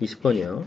20번이요.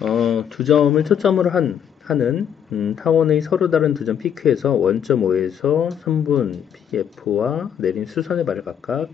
어, 두 점을 초점으로 한, 하는 음, 타원의 서로 다른 두 점 PQ에서 원점 O에서 선분 PF와 내린 수선의 발을 각각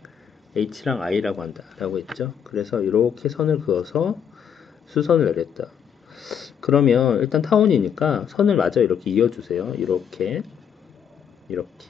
H랑 I라고 한다 라고 했죠. 그래서 이렇게 선을 그어서 수선을 내렸다. 그러면 일단 타원이니까 선을 마저 이렇게 이어주세요. 이렇게 이렇게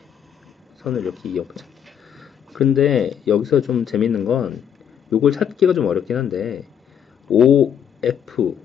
선을 이렇게 이어보자. 근데 여기서 좀 재밌는 건 요걸 찾기가 좀 어렵긴 한데 OF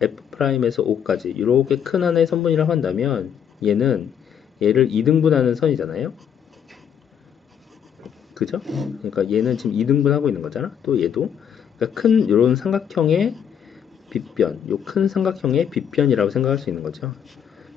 F'에서 O까지 이렇게 큰 하나의 선분이라고 한다면 얘는 얘를 2등분하는 선이잖아요. 그죠? 그러니까 얘는 지금 2등분하고 있는 거잖아. 또 얘도 그러니까 큰 이런 삼각형의 빗변, 요 큰 삼각형의 빗변이라고 생각할 수 있는 거죠.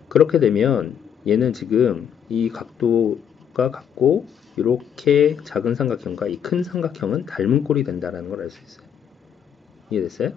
그렇게 되면 얘는 지금 이 각도가 같고 이렇게 작은 삼각형과 이 큰 삼각형은 닮은 꼴이 된다라는 걸 알 수 있어요. 이해됐어요?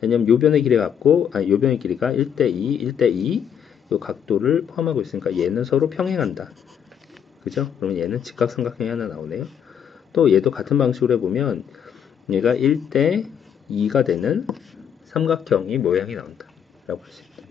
왜냐면 요 변의 길이 같고 아니 요 변의 길이가 1대2, 1대2 요 각도를 포함하고 있으니까 얘는 서로 평행한다. 그죠? 그러면 얘는 직각삼각형이 하나 나오네요. 또 얘도 같은 방식으로 해보면 얘가 1대 2가 되는 삼각형이 모양이 나온다. 라고 할수 있다.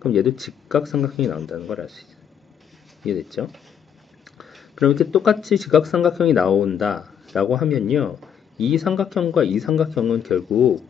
그럼 얘도 직각삼각형이 나온다는 걸 알 수 있어요. 이해됐죠? 그럼 이렇게 똑같이 직각삼각형이 나온다. 라고 하면요. 이 삼각형과 이 삼각형은 결국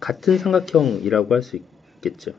같은 삼각형이라고 할 수 있겠죠.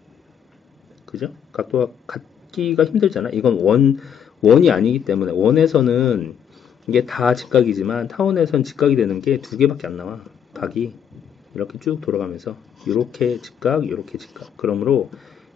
그죠? 각도가 같기가 힘들잖아. 이건 원, 원이 아니기 때문에 원에서는 이게 다 직각이지만 타원에선 직각이 되는 게 두 개밖에 안 나와. 각이 이렇게 쭉 돌아가면서 이렇게 직각, 이렇게 직각. 그러므로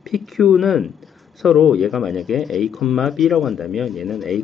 PQ는 서로 얘가 만약에 A, B라고 한다면 얘는 A,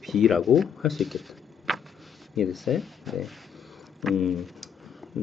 B라고 할 수 있겠다. 이해됐어요? 네. 음,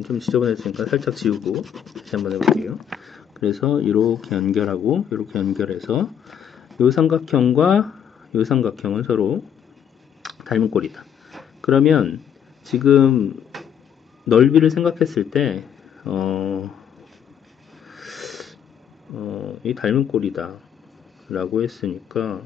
좀 지저분했으니까 살짝 지우고 다시 한번 해볼게요. 그래서 이렇게 연결하고 이렇게 연결해서 이 삼각형과 이 삼각형은 서로 닮은 꼴이다. 그러면 지금 넓이를 생각했을 때 어, 어, 이 닮은 꼴이다 라고 했으니까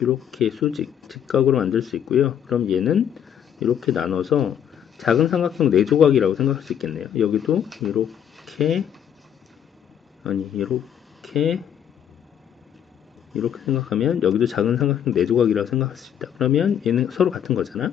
이렇게 수직 직각으로 만들 수 있고요. 그럼 얘는 이렇게 나눠서 작은 삼각형 4조각이라고 생각할 수 있겠네요. 여기도 이렇게 아니 이렇게 이렇게 생각하면 여기도 작은 삼각형 4조각이라고 생각할 수 있다. 그러면 얘는 서로 같은 거잖아.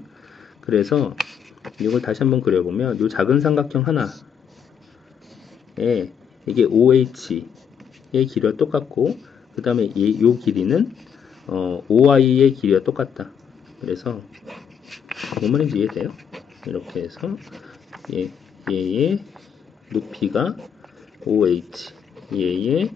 그래서 이걸 다시 한번 그려보면 이 작은 삼각형 하나에 이게 OH의 길이와 똑같고 그 다음에 이 길이는 어, OI의 길이와 똑같다. 그래서 뭔 말인지 이해돼요? 이렇게 해서 얘, 얘의 높이가 OH 얘의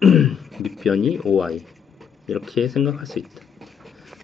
밑변이 OI 이렇게 생각할 수 있다.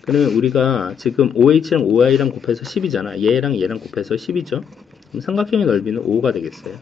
그러면 우리가 지금 OH랑 OI랑 곱해서 10이잖아. 얘랑 얘랑 곱해서 10이죠. 그럼 삼각형의 넓이는 5가 되겠어요.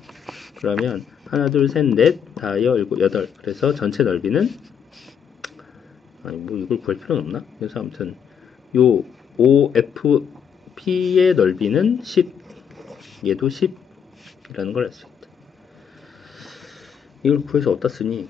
그러면 하나, 둘, 셋, 넷, 다여, 일곱, 여덟. 그래서 전체 넓이는 아니 뭐 이걸 구할 필요는 없나? 그래서 아무튼 요 OFP의 넓이는 10 얘도 10이라는 걸 알 수 있다. 이걸 구해서 어디다 쓰니?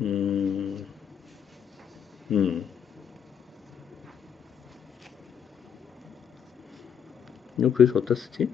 음, 음. 이거 그래서 어디다 쓰지?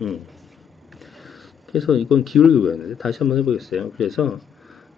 음. 그래서 이건 기울기 구했는데 다시 한번 해보겠어요. 그래서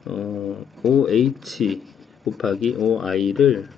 어, OH 곱하기 OI를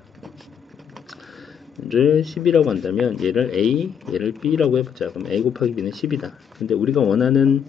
를 10이라고 한다면 얘를 A, 얘를 B라고 해보자. 그럼 A 곱하기 B는 10이다. 근데 우리가 원하는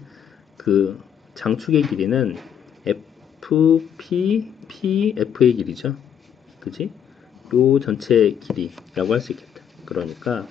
그 장축의 길이는 F, P, P, F의 길이죠. 그지? 요 전체 길이라고 할 수 있겠다. 그러니까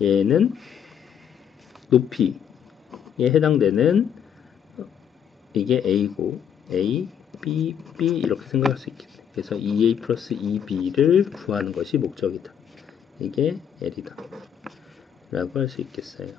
얘는 높이에 해당되는 이게 A고 A, B, B 이렇게 생각할 수 있겠다. 그래서 2A 플러스 2B를 구하는 것이 목적이다. 이게 L이다. 라고 할 수 있겠어요.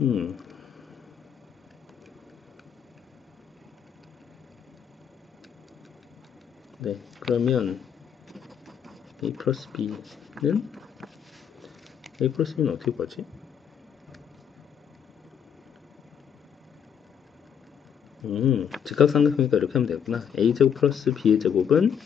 음. 네, 그러면 A 플러스 B는 A 플러스 B는 어떻게 구하지? 음, 직각삼각형이니까 이렇게 하면 되구나. A제곱 플러스 B의 제곱은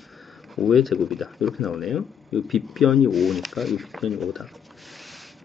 5의 제곱이다. 이렇게 나오네요. 이 빗변이 5니까 이 빗변이 5다.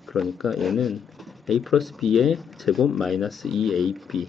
그러니까 얘는 a 플러스 b의 제곱 마이너스 2ab는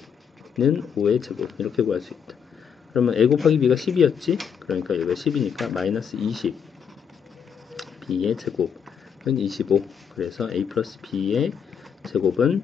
5의 제곱 이렇게 구할 수 있다. 그러면 a 곱하기 b가 10이었지? 그러니까 여기가 10이니까 마이너스 20 b의 제곱은 25 그래서 a 플러스 b의 제곱은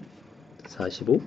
45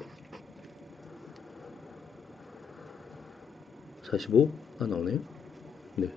45가 나오네요. 네.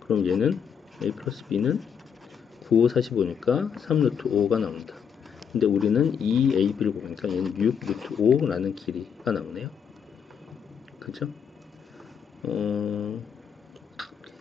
그럼 얘는 a 플러스 b는 9, 5, 45니까 3 루트 5가 나온다. 근데 우리는 2ab를 보니까 얘는 6 루트 5라는 길이가 나오네요. 그죠? 어,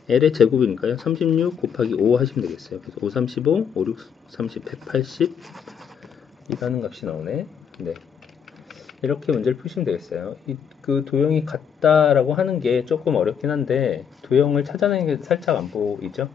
L의 제곱이니까요. 36 곱하기 5 하시면 되겠어요. 그래서 5, 35, 5, 6, 30, 180 이라는 값이 나오네. 네. 이렇게 문제를 푸시면 되겠어요. 이, 그 도형이 같다라고 하는 게 조금 어렵긴 한데 도형을 찾아내는 게 살짝 안 보이죠?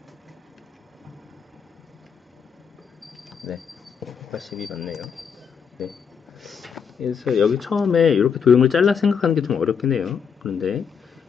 네. 180이 맞네요. 네. 그래서 여기 처음에 이렇게 도형을 잘라 생각하는 게 좀 어렵긴 해요. 그런데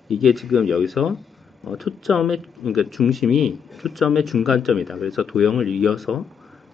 이게 지금 여기서 어, 초점의 그러니까 중심이 초점의 중간점이다. 그래서 도형을 이어서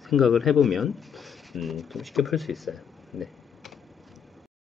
생각을 해보면 음, 좀 쉽게 풀 수 있어요. 네.